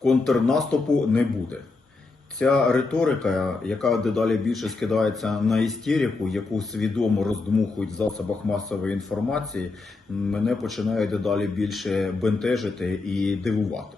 контрнаступу не буде. Ця риторика, яка дедалі більше скидається на істерику, яку свідомо роздмухують в засобах масової інформації, мене починає дедалі більше бентежити і дивувати.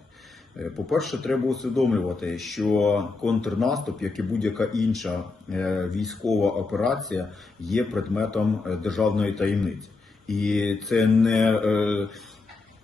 Е, По-перше, треба усвідомлювати, що контрнаступ, як і будь-яка інша е, військова операція, є предметом е, державної таємниці. І це не,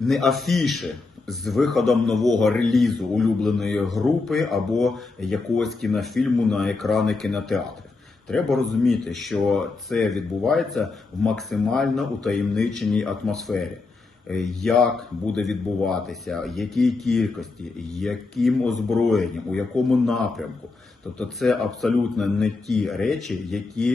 не афіши з виходом нового релізу улюбленої групи або якогось кінофільму на екрани кінотеатрів. Треба розуміти, що це відбувається в максимально утаємниченій атмосфері. Е, Як буде відбуватися, якій кількості, яким озброєнням, у якому напрямку. Тобто це абсолютно не ті речі, які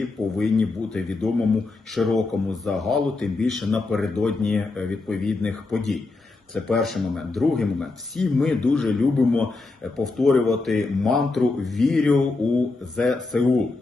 повинні бути відомому широкому загалу, тим більше напередодні е, відповідних подій. Це перший момент. Другий момент. Всі ми дуже любимо е, повторювати мантру Вірю у ЗСУ.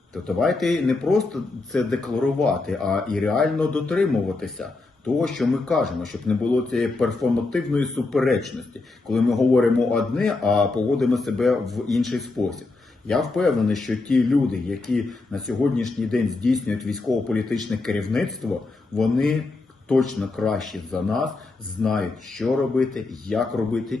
То давайте не просто це декларувати, а і реально дотримуватися того, що ми кажемо, щоб не було цієї перформативної суперечності, коли ми говоримо одне, а поводимо себе в інший спосіб. Я впевнений, що ті люди, які на сьогоднішній день здійснюють військово-політичне керівництво, вони точно кращі за нас знають, що робити, як робити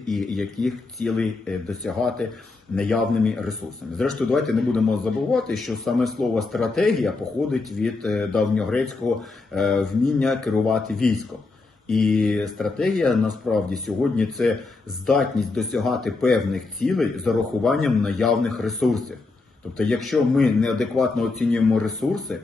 і яких цілей е, досягати наявними ресурсами. Зрештою, давайте не будемо забувати, що саме слово стратегія походить від е, давньогрецького е, вміння керувати військом. І стратегія насправді сьогодні це здатність досягати певних цілей з урахуванням наявних ресурсів. Тобто, якщо ми неадекватно оцінюємо ресурси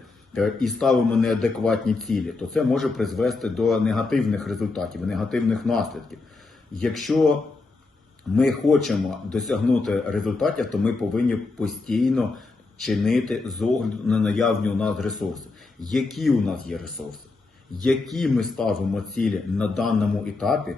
і ставимо неадекватні цілі, то це може призвести до негативних результатів, негативних наслідків. Якщо ми хочемо досягнути результатів, то ми повинні постійно чинити з огляду на наявні у нас ресурси. Які у нас є ресурси? Які ми ставимо цілі на даному етапі,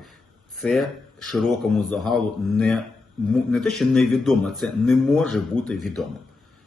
це широкому загалу не, не те, що невідомо, це не може бути відомо.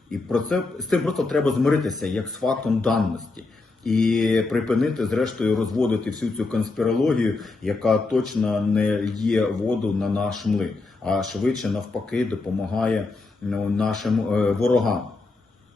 І про це з цим просто треба змиритися як з фактом даності. І припинити, зрештою, розводити всю цю конспірологію, яка точно не є воду на наш млин, а швидше навпаки допомагає ну, нашим е, ворогам.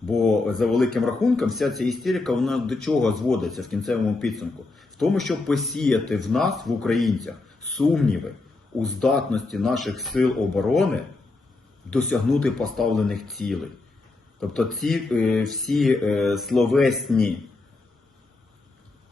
Бо за великим рахунком, вся ця істерика вона до чого зводиться в кінцевому підсумку? В тому, щоб посіяти в нас, в українцях, сумніви у здатності наших сил оборони досягнути поставлених цілей. Тобто ці е, всі е, словесні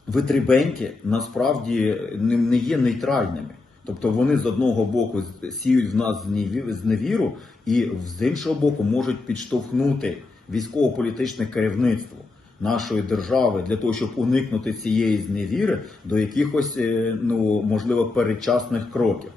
витребеньки насправді не, є нейтральними. Тобто вони з одного боку сіють в нас зневі- зневіру, і з іншого боку можуть підштовхнути військово-політичне керівництво нашої держави для того, щоб уникнути цієї зневіри до якихось, е, ну можливо, передчасних кроків.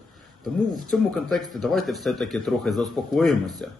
Тому в цьому контексті давайте все-таки трохи заспокоїмося.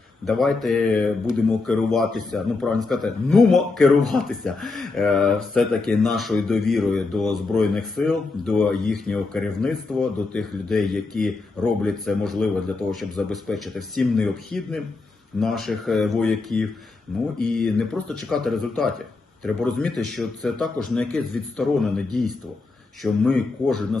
Давайте будемо керуватися, ну правильно сказати, нумо керуватися е, все-таки нашою довірою до збройних сил, до їхнього керівництва, до тих людей, які роблять це можливо для того, щоб забезпечити всім необхідним наших е, вояків. Ну і не просто чекати результатів. Треба розуміти, що це також не якесь відсторонене дійство. Що ми кожен на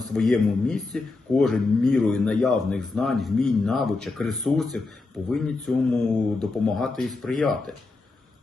своєму місці, кожен мірою наявних знань, вмінь, навичок, ресурсів повинні цьому допомагати і сприяти,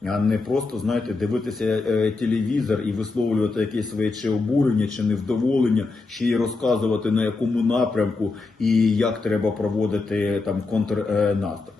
а не просто знаєте, дивитися е, телевізор і висловлювати якесь своє чи обурення, чи невдоволення, ще й розказувати на якому напрямку і як треба проводити там контрнаступ.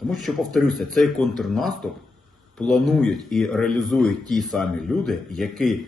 Тому що повторюся, цей контрнаступ планують і реалізують ті самі люди, які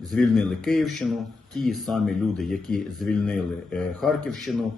звільнили Київщину, ті самі люди, які звільнили е, Харківщину,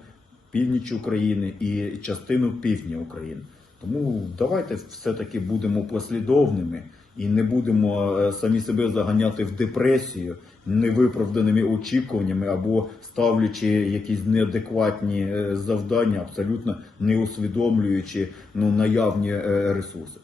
північ України і частину півдня України. Тому давайте все-таки будемо послідовними і не будемо е, самі себе заганяти в депресію невиправданими очікуваннями або ставлячи якісь неадекватні е, завдання, абсолютно не усвідомлюючи ну, наявні ресурси.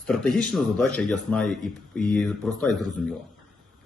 Стратегічна задача ясна і, і проста і зрозуміла.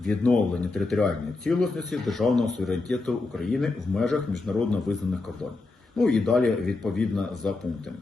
Відновлення територіальної цілісності державного суверенітету України в межах міжнародно визнаних кордонів. Ну і далі відповідно за пунктами.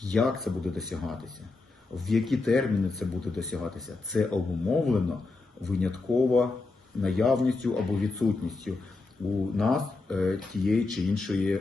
Як це буде досягатися? В які терміни це буде досягатися? Це обумовлено винятково наявністю або відсутністю у нас е, тієї чи іншої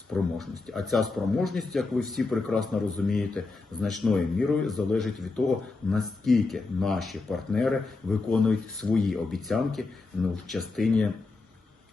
спроможності. А ця спроможність, як ви всі прекрасно розумієте, значною мірою залежить від того, наскільки наші партнери виконують свої обіцянки ну, в частині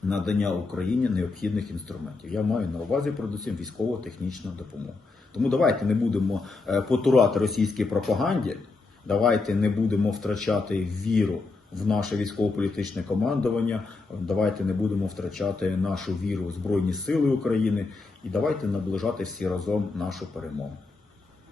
надання Україні необхідних інструментів. Я маю на увазі передусім військово-технічну допомогу. Тому давайте не будемо е, потурати російській пропаганді. Давайте не будемо втрачати віру в наше військово-політичне командування. Давайте не будемо втрачати нашу віру в Збройні Сили України і давайте наближати всі разом нашу перемогу.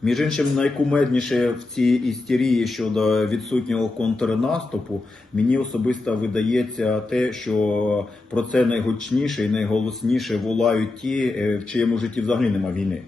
Між іншим, найкумедніше в цій істерії щодо відсутнього контрнаступу, мені особисто видається те, що про це найгучніше і найголосніше волають ті, е, в чиєму житті взагалі нема війни.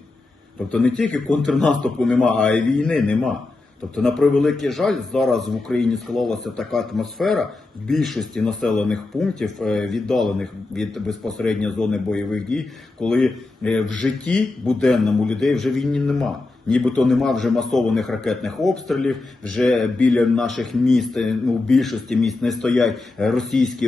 Тобто не тільки контрнаступу нема, а й війни нема. Тобто, на превеликий жаль, зараз в Україні склалася така атмосфера в більшості населених пунктів, е, віддалених від безпосередньо зони бойових дій, коли е, в житті буденному людей вже війні нема. Нібито нема вже масованих ракетних обстрілів, вже біля наших міст, е, ну більшості міст не стоять е, російські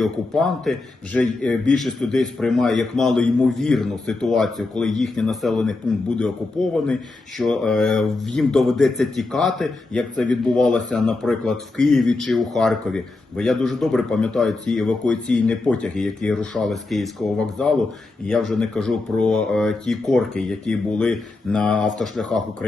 окупанти. Вже е, більшість людей сприймає як мало ймовірну ситуацію, коли їхній населений пункт буде окупований, що е, їм доведеться тікати, як це відбувалося, наприклад, в Києві чи у Харкові. Бо я дуже добре пам'ятаю ці евакуаційні потяги, які рушали з Київського вокзалу. І я вже не кажу про е, ті корки, які були на автошляхах України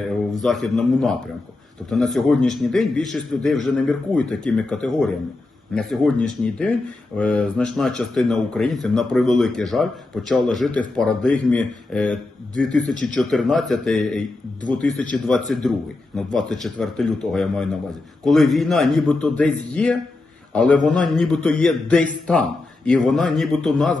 в західному напрямку. Тобто на сьогоднішній день більшість людей вже не міркує такими категоріями. На сьогоднішній день е, значна частина українців, на превеликий жаль, почала жити в парадигмі е, 2014-2022, ну 24 лютого я маю на увазі, коли війна нібито десь є, але вона нібито є десь там, і вона нібито нас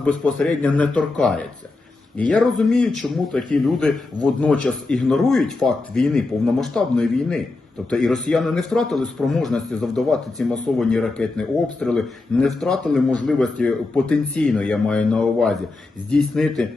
безпосередньо не торкається. І я розумію, чому такі люди водночас ігнорують факт війни, повномасштабної війни. Тобто і росіяни не втратили спроможності завдавати ці масовані ракетні обстріли, не втратили можливості потенційно, я маю на увазі, здійснити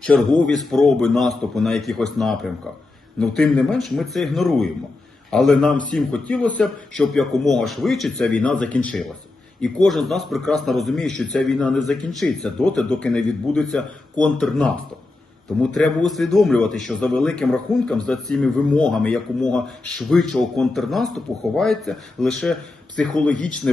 чергові спроби наступу на якихось напрямках. Ну тим не менш, ми це ігноруємо. Але нам всім хотілося б, щоб якомога швидше ця війна закінчилася. І кожен з нас прекрасно розуміє, що ця війна не закінчиться доти, доки не відбудеться контрнаступ. Тому треба усвідомлювати, що за великим рахунком, за цими вимогами якомога швидшого контрнаступу ховається лише психологічне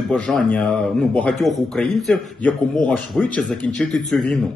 бажання ну, багатьох українців якомога швидше закінчити цю війну.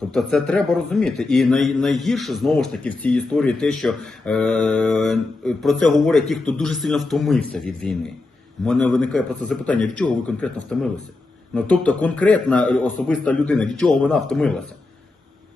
Тобто це треба розуміти. І най, найгірше знову ж таки в цій історії те, що е, про це говорять ті, хто дуже сильно втомився від війни. У мене виникає про це запитання: від чого ви конкретно втомилися? Ну тобто конкретна особиста людина, від чого вона втомилася?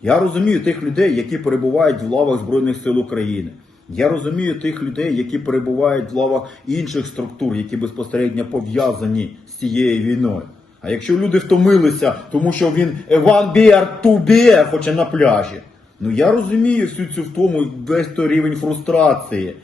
Я розумію тих людей, які перебувають в лавах Збройних сил України. Я розумію тих людей, які перебувають в лавах інших структур, які безпосередньо пов'язані з цією війною. А якщо люди втомилися, тому що він one beer, two хоче на пляжі. Ну я розумію всю цю втому, весь той рівень фрустрації.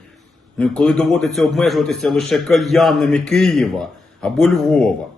Ну, коли доводиться обмежуватися лише кальянними Києва або Львова.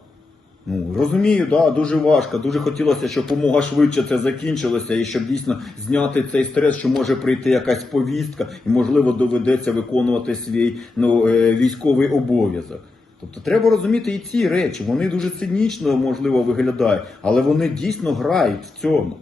Ну, розумію, да, дуже важко. Дуже хотілося, щоб помога швидше це закінчилося, і щоб дійсно зняти цей стрес, що може прийти якась повістка, і можливо доведеться виконувати свій ну, е, військовий обов'язок. Тобто треба розуміти і ці речі. Вони дуже цинічно, можливо, виглядають, але вони дійсно грають в цьому.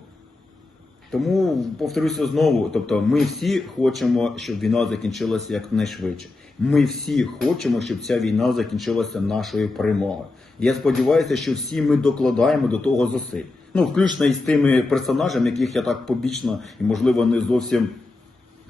Тому повторюся знову: тобто, ми всі хочемо, щоб війна закінчилася якнайшвидше. Ми всі хочемо, щоб ця війна закінчилася нашою перемогою. Я сподіваюся, що всі ми докладаємо до того зусиль. Ну, включно із тими персонажами, яких я так побічно і, можливо, не зовсім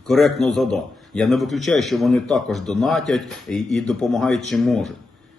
коректно задав. Я не виключаю, що вони також донатять і, і допомагають чим можуть.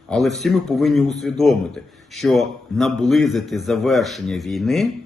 Але всі ми повинні усвідомити, що наблизити завершення війни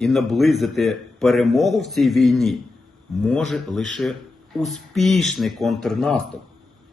і наблизити перемогу в цій війні може лише успішний контрнаступ.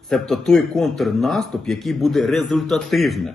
Тобто той контрнаступ, який буде результативним,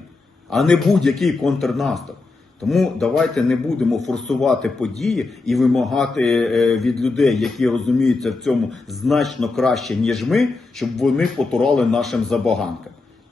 а не будь-який контрнаступ. Тому давайте не будемо форсувати події і вимагати е, від людей, які розуміються в цьому значно краще, ніж ми, щоб вони потурали нашим забаганкам.